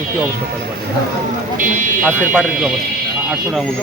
আজকে কি অবস্থা তাহলে পাটের আজকের পাটের কি অবস্থা? আটশো টাকা মতো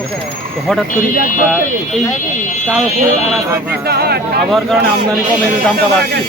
তো হঠাৎ করে এই কালকে আবহাওয়ার কারণে আমদানি কমে দামটা বাড়ছে।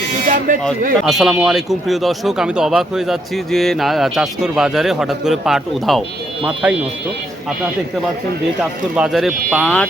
আসসালামু আলাইকুম প্রিয় দর্শক। আমি তো অবাক হয়ে যাচ্ছি যে না চাষকর বাজারে হঠাৎ করে পাট উধাও মাথাই নষ্ট। আপনারা দেখতে পাচ্ছেন যে চাষকর বাজারে পাট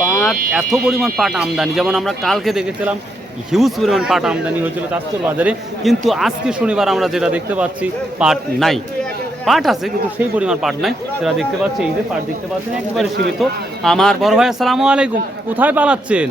পাট এত পরিমাণ পাট আমদানি। যেমন আমরা কালকে দেখেছিলাম হিউজ পরিমাণ পাট আমদানি হয়েছিল চাষকর বাজারে। কিন্তু আজকে শনিবার আমরা যেটা দেখতে পাচ্ছি পাট নাই। পাট আছে, কিন্তু সেই পরিমাণ পাট নাই। যেটা দেখতে পাচ্ছি, এই যে পাট দেখতে পাচ্ছেন, একেবারে সীমিত। আমার বড় ভাই, আসসালামু আলাইকুম। কোথায় পালাচ্ছেন?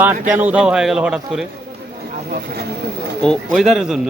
পাট কেন উধাও হয়ে গেল হঠাৎ করে? ও ওয়েদারের জন্য।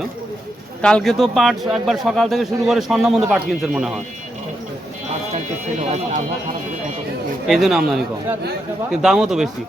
কালকে তো পাট একবার সকাল থেকে শুরু করে সন্ধ্যা মধ্যে পাট কিনছেন মনে হয়। এই জন্য আমদানি কম। কিন্তু দামও তো বেশি।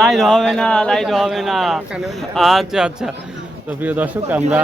লাইট হবে না লাইট হবে না। আচ্ছা আচ্ছা। তো প্রিয় দর্শক আমরা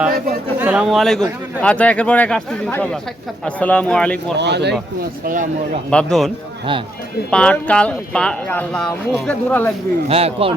আসসালামু আলাইকুম। আচ্ছা একের পর এক আসতেছি ইনশাল্লাহ আসসালামু আলাইকুম রহমতুল্লাহ বাবধন হ্যাঁ। পাট কাল পা- মুখে ধরা লাগবে। হ্যাঁ কোন?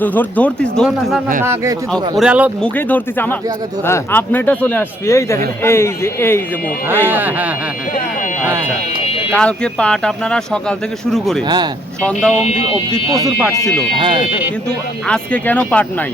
ধর- ধর- ধরতিস ধরতিস। ওরে আলো মুখেই ধরতিস। আমার হ্যাঁ। আপনারটা চলে আসবে। এই দেখেন এই যে এই যে মুখ হ্যাঁ হ্যাঁ। আচ্ছা। কালকে পাট আপনারা সকাল থেকে শুরু করে হ্যাঁ। সন্ধ্যা অবধি অবধি প্রচুর পাট ছিল হ্যাঁ। কিন্তু আজকে কেন পাট নাই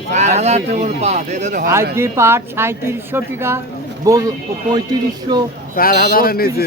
আজকে পাট সাঁত্রিশশো টাকা পঁয়ত্রিশশো চার হাজারের নিচে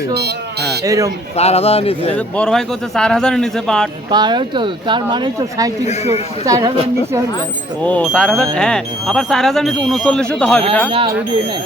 ছত্রিশশো, হ্যাঁ চার হাজারের নিচে। বড় ভাই করছে চার হাজারের নিচে পাট। পার তো তার মানে তো সাঁত্রিশশো চার হাজার নিচে হয়ে যায় ও চার হাজার হ্যাঁ আবার চার হাজার নিচে উনচল্লিশশো তো হয় বেটা। না ওই নাই।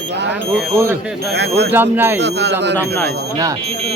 ও- ওর- ওর দাম নাই ওর দাম দাম নাই। না।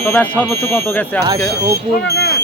তবে সর্বোচ্চ কত গেছে আজকে? ওপর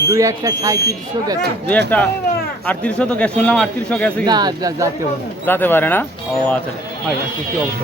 দুই একটা সাঁত্রিশশো গেছে। দুই একটা আটত্রিশশো তো গেছে শুনলাম আটত্রিশশো গেছে না যাতে পারে না? ও আচ্ছা। কি অবস্থা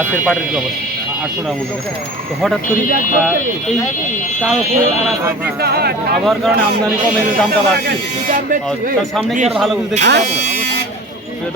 আজকের পাটের কি অবস্থা? আটশো টাকা মতো তো হঠাৎ করে এই কালকে আবহাওয়ার কারণে আমদানি কমে দামটা বাড়ছে। সামনে কি আর ভালো কিছু দেখতে পাবো?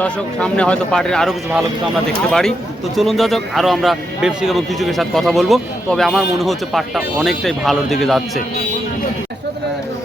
দর্শক সামনে হয়তো পাটের আরও কিছু ভালো কিছু আমরা দেখতে পারি। তো চলুন যাজক আরও আমরা ব্যবসায়িক এবং কৃষকের সাথে কথা বলব। তবে আমার মনে হচ্ছে পাটটা অনেকটাই ভালোর দিকে যাচ্ছে।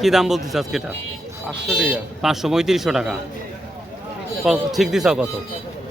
কি দাম বলতেছে আজকে এটা? পাঁচশো টাকা। পাঁচশো পঁয়ত্রিশশো টাকা। ঠিক দিছাও কত?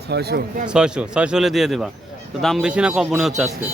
ছয়শো। ছয়শো ছয়শো হলে দিয়ে দেবা। তো দাম বেশি না কম মনে হচ্ছে আজকে?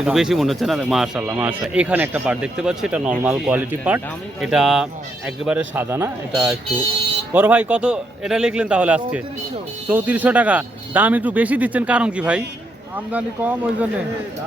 একটু বেশি মনে হচ্ছে না? মার্শাল্লাহ মার্শাল এখানে একটা পার্ট দেখতে পাচ্ছি এটা নর্মাল কোয়ালিটি পার্ট এটা একেবারে সাদা না এটা একটু বড় ভাই কত এটা লিখলেন তাহলে আজকে? চৌত্রিশশো টাকা। দাম একটু বেশি দিচ্ছেন কারণ কি ভাই? আমদানি কম ওই জন্য।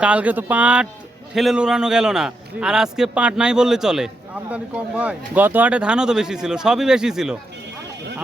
কালকে তো পাট ঠেলে লোড়ানো গেল না। আর আজকে পাট নাই বললে চলে। আমদানি কম ভাই। গত হাটে ধানও তো বেশি ছিল সবই বেশি ছিল।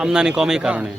আমদানি কম এই কারণে।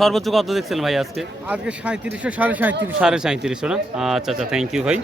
সর্বোচ্চ কত দেখছেন ভাই আজকে? আজকে সাঁত্রিশশো সাড়ে সাঁত্রিশ সাড়ে সাঁত্রিশশো না? আচ্ছা আচ্ছা থ্যাংক ইউ ভাই।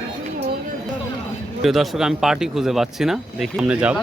প্রিয় দর্শক আমি পার্টি খুঁজে পাচ্ছি না। দেখি সামনে যাব।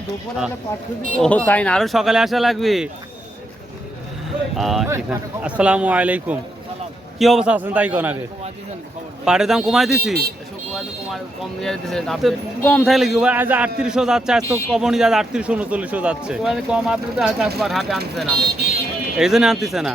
ও তাই না? আরও সকালে আসা লাগবে। আসসালামু আলাইকুম। কি অবস্থা আছেন তাই কোন আগে? পাটের দাম কমাই দিছি? কম থাকলে কি ভাই আজ আটত্রিশশো যাচ্ছে আজ তো কমনি যাচ্ছে আটত্রিশশো উনচল্লিশশো যাচ্ছে। এই জন্য আনতেছে না।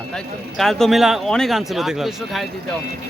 কাল তো মেলা অনেক আনছিল দেখলাম।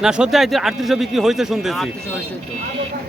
না সত্যি আটত্রিশশো বিক্রি হয়েছে শুনতেছি।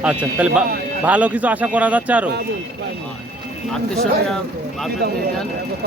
আচ্ছা তাহলে ভালো কিছু আশা করা যাচ্ছে আরও?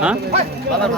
হ্যাঁ?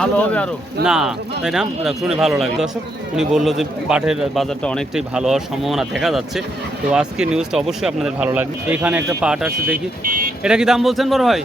ভালো হবে আরও। না তাই না? শুনে ভালো লাগে দর্শক উনি বলল যে পাটের বাজারটা অনেকটাই ভালো হওয়ার সম্ভাবনা দেখা যাচ্ছে। তো আজকে নিউজটা অবশ্যই আপনাদের ভালো লাগবে। এখানে একটা পাট আছে দেখি। এটা কি দাম বলছেন বড় ভাই?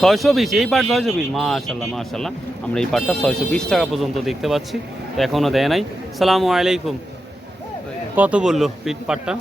ছয়শো বিশ এই পাট ছয়শো বিশ। মাশাল্লাহ মাশাল্লাহ আমরা এই পাটটা ছয়শো বিশ টাকা পর্যন্ত দেখতে পাচ্ছি। তো এখনও দেয় নাই। সালাম আলাইকুম। কত বলল পিট পাটটা?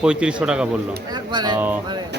পঁয়ত্রিশশো। টাকা বলল। ও,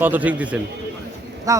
কত ঠিক দিচ্ছেন দাও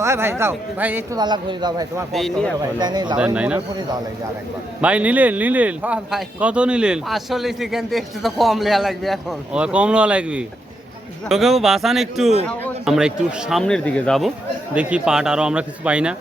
ভাই নিলেন নিলেন। হ্যাঁ কত নিলেন? আসলে কম লেয়া লাগবে এখন। ও কম লওয়া লাগবে। তোকেও বাসান একটু আমরা একটু সামনের দিকে যাব। দেখি পাট আরও আমরা কিছু পাই না।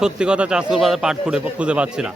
সত্যি কথা চাষকর বাজার পাট খুঁজে খুঁজে পাচ্ছি না।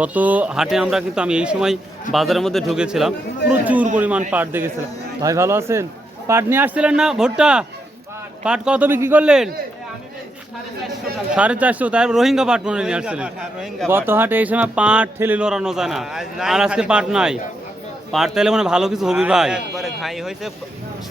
গত হাটে আমরা কিন্তু আমি এই সময় বাজারের মধ্যে ঢুকেছিলাম। প্রচুর পরিমাণ পাট দেখেছিলাম। ভাই ভালো আছেন? পাট নিয়ে আসছিলেন না ভোটটা? পাট কত বিক্রি করলেন? সাড়ে চারশো তাই রোহিঙ্গা পাট মনে নিয়ে আসছিলেন। গত হাটে এই সময় পাট ঠেলে লড়ানো যায় না। আর আজকে পাট নাই। পাট তাইলে মানে ভালো কিছু হবি ভাই। একবারে ঘাই হয়েছে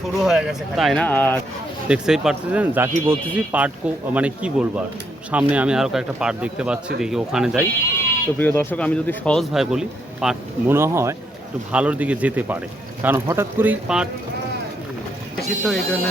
শুরু হয়ে গেছে তাই না? আর দেখতেই পারতেছেন যাকে বলতেছি পাট কো- মানে কি বলব আর। সামনে আমি আরও কয়েকটা পাট দেখতে পাচ্ছি দেখি ওখানে যাই। তো প্রিয় দর্শক আমি যদি সহজ সহজভাবে বলি পাট মনে হয় একটু ভালোর দিকে যেতে পারে। কারণ হঠাৎ করেই পাট বেশি তো এই জন্য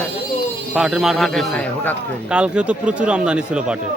পাটের মার্কেট পাটের হঠাৎ করে কালকেও তো প্রচুর আমদানি ছিল পাটের।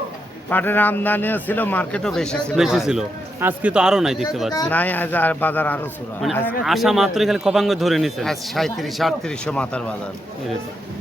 পাটের আমদানিও ছিল মার্কেটও বেশি ছিল। বেশি ছিল। আজকে তো আরও নাই দেখতে পাচ্ছি। নাই আজ আর বাজার আরও ছিল মানে আশা মাত্রই খালি কপাঙ্গ ধরে নিছেন। আজ সাঁত্রিশ আটত্রিশশো মাথার বাজার।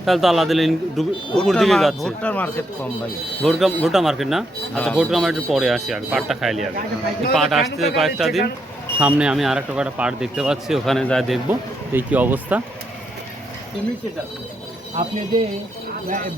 তাহলে তো আল্লাহ দিলেন ডুবে- উপর দিকে যাচ্ছে। ভুট্টার মার্কেট কম ভাই। ভোটকা ভোটা মার্কেট না? আচ্ছা ভোটকা মার্কেটের পরে আসি আগে পাটটা খাইলি আগে। এই পাট আসতে কয়েকটা দিন। সামনে আমি আর একটা কটা পাট দেখতে পাচ্ছি ওখানে যা দেখব এই কি অবস্থা। আপনি যে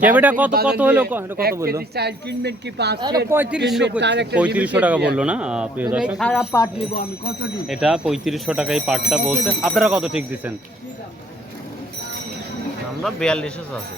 ক্যাবেটা কত কত হলো? এটা কত বলল? চাল কিনবেন কি পাঁচ পঁয়ত্রিশশো টাকা বলল না প্রিয় দর্শক? খারাপ পাট নেব আমি কত দিন? এটা পঁয়ত্রিশশো টাকায় পাটটা বলছে। আপনারা কত ঠিক দিচ্ছেন? আমরা বিয়াল্লিশশো আছে।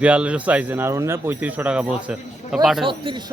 বিয়াল্লিশশো চাইছেন আর অন্যের পঁয়ত্রিশশো টাকা বলছে। তো পাটের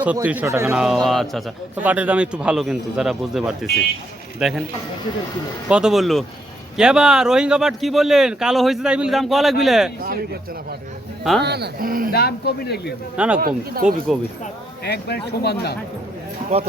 ছত্রিশশো টাকা না ও, আচ্ছা আচ্ছা। তো পাটের দাম একটু ভালো কিন্তু যারা বুঝতে পারতেছি। দেখেন। কত বলল? কে বা রোহিঙ্গা পাট কি বললেন? কালো হয়েছে তাই বলে দাম কয়া লাগবিলে হ্যাঁ? দাম লাগবে না না কম কবি কবি। একবারে সমান দাম। কত?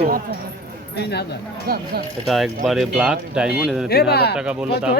এটা একবারে ব্ল্যাক ডায়মন্ড এখানে তিন হাজার টাকা বলল দাম।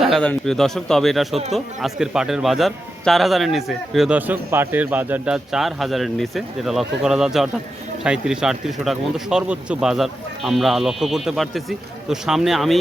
চার হাজার। প্রিয় দর্শক তবে এটা সত্য আজকের পাটের বাজার চার হাজারের নিচে। প্রিয় দর্শক পাটের বাজারটা চার হাজারের নিচে যেটা লক্ষ্য করা যাচ্ছে অর্থাৎ সাঁত্রিশ আটত্রিশশো টাকা মতো সর্বোচ্চ বাজার আমরা লক্ষ্য করতে পারতেছি। তো সামনে আমি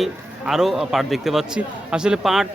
আরও পাট দেখতে পাচ্ছি। আসলে পাট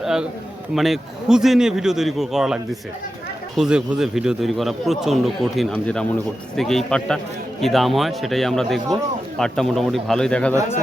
মানে খুঁজে নিয়ে ভিডিও তৈরি করা লাগতেছে। খুঁজে খুঁজে ভিডিও তৈরি করা প্রচণ্ড কঠিন, আমি যেটা মনে করতেছি দেখি এই পাটটা কী দাম হয় সেটাই আমরা দেখব। পাটটা মোটামুটি ভালোই দেখা যাচ্ছে।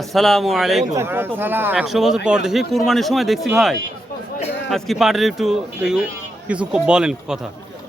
আসসালামু আলাইকুম। একশো বছর পর দেখি, কুরবানির সময় দেখছি ভাই। আজকে পাটের একটু কিছু বলেন কথা।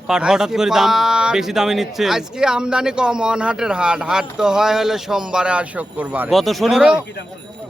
পাট হঠাৎ করে দাম বেশি দামে নিচ্ছে। আজকে আমদানি কম অনহাটের হাট। হাট তো হয় হলো সোমবারে আর শুক্রবারে। গত শনিবার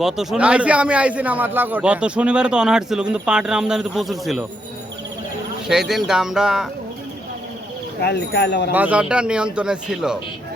গত শনিবার আমি আইসি না মাতলা করতে। গত শনিবারে তো অনহাট ছিল কিন্তু পাটের আমদানি তো প্রচুর ছিল। সেই দিন দামটা বাজারটা নিয়ন্ত্রণে ছিল।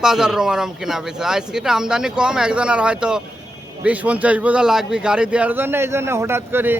বাজার রোমারম কিনা বেচা। আজকে আমদানি কম একজনের হয়তো বিশ পঞ্চাশ বোঝা লাগবে গাড়ি দেওয়ার জন্য এই জন্য হঠাৎ করে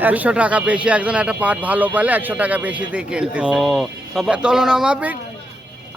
একশো টাকা বেশি একজন একটা পাট ভালো পাইলে একশো টাকা বেশি দিয়ে কিনতে তুলনামাফিক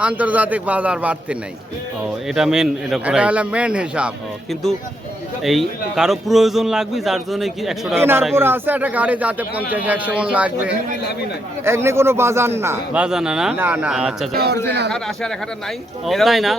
আন্তর্জাতিক বাজার বাড়তি নাই। ও এটা মেন এটা এটা হলো মেন হিসাব। ও, কিন্তু এই কারও প্রয়োজন লাগবে যার জন্য কি একশো টাকা কেনার পর আছে একটা গাড়ি যাতে পঞ্চাশ একশো মন লাগবে। এমনি কোনো বাজার না। বাজার না না? না, না, না। আচ্ছা আচ্ছা। তাই না?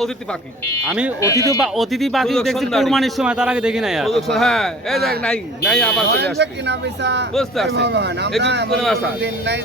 আমি অতিথি বা অতিথি পাখি দেখছি কুরবানির সময় তার আগে দেখি নাই আর। হ্যাঁ এই দেখ নাই নাই আবার চলে আসছে। কিনা বেচা বুঝতে পারছি। না। এগুলো কোনো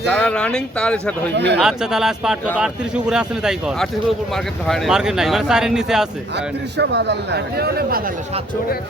যারা রানিং তার সাথে আচ্ছা তাহলে আজ পাট কত আটত্রিশ উপরে না তাই কর। আর্থিক উপর মার্কেট হয় না মার্কেট নাই মানে চারের নিচে আছে। আটত্রিশশো বাজার নাই।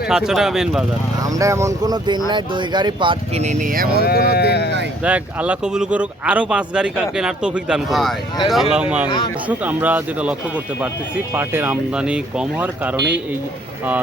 সাতশো টাকা মেন বাজার। আমরা এমন কোনো দিন নাই দুই গাড়ি পাট কিনিনি এমন কোনো দিন নাই। দেখ আল্লাহ কবুল করুক আরও পাঁচ গাড়ি কা- কেনার তৌফিক দান করুক। হয়। আল্লাহ দর্শক আমরা যেটা লক্ষ্য করতে পারতেছি পাটের আমদানি কম হওয়ার কারণেই এই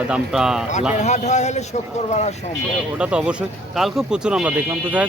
দামটা হাট হয় হলে ওটা তো অবশ্যই। কালকেও প্রচুর আমরা দেখলাম। তো যাই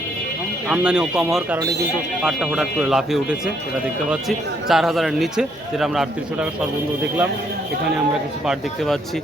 হোক, আমদানি কম হওয়ার কারণে কিন্তু পাটটা হঠাৎ করে লাফিয়ে উঠেছে এটা দেখতে পাচ্ছি। চার হাজারের নিচে যেটা আমরা আটত্রিশশো টাকা সর্বন্ধ দেখলাম এখানে আমরা কিছু পাট দেখতে পাচ্ছি।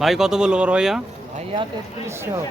ভাই কত বলল বড় ভাইয়া?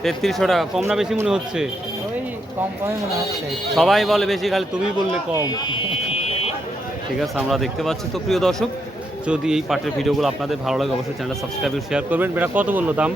তেত্রিশশো। টাকা কম না বেশি মনে হচ্ছে? সবাই বলে বেশি খালি তুমি বললে কম। ঠিক আছে আমরা দেখতে পাচ্ছি। তো প্রিয় দর্শক যদি এই পাটের ভিডিওগুলো আপনাদের ভালো লাগে অবশ্যই চ্যানেলটা সাবস্ক্রাইব শেয়ার করবেন। বেটা কত বলল দাম?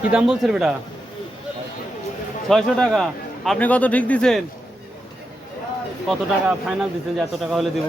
কি দাম বলছেন বেটা? ছয়শো টাকা। আপনি কত ঠিক দিচ্ছেন কত টাকা ফাইনাল দিচ্ছেন যে এত টাকা হলে দিব?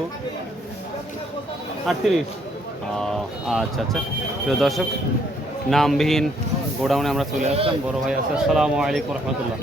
আটত্রিশ। আচ্ছা আচ্ছা। প্রিয় দর্শক, নামবিহীন গোডাউনে আমরা চলে আসলাম। বড় ভাই আছে, আসসালামু আলাইকুম রহমতুল্লাহ।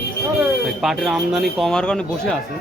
ভাই পাটের আমদানি কমার কারণে বসে আছেন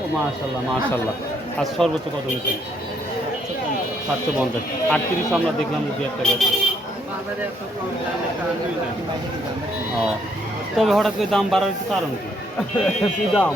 ও মাশাল্লাহ মাশাল্লাহ আজ সর্বোচ্চ কত হয়েছে সাতশো পঞ্চাশ। আটত্রিশ আমরা দেখলাম দু একটা গেছে। ও তবে হঠাৎ করে দাম বাড়ার একটু কারণ কি? দাম?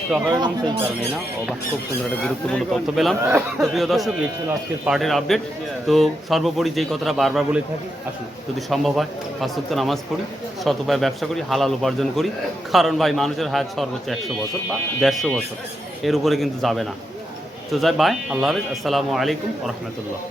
স্টকের নাম সেই কারণেই না। ও খুব সুন্দর একটা গুরুত্বপূর্ণ তথ্য পেলাম। তো প্রিয় দর্শক এই ছিল আজকের পার্টের আপডেট তো সর্বোপরি যেই কথাটা বারবার বলে থাকি আসুন যদি সম্ভব হয় পাঁচত্ব নামাজ পড়ি শত উপায় ব্যবসা করি হালাল উপার্জন করি। কারণ ভাই মানুষের হায়াত সর্বোচ্চ একশো বছর বা দেড়শো বছর। এর উপরে কিন্তু যাবে না। তো যাই বাই আল্লাহ হাফিজ। আসসালামু আলাইকুম রহমতুল্লাহ।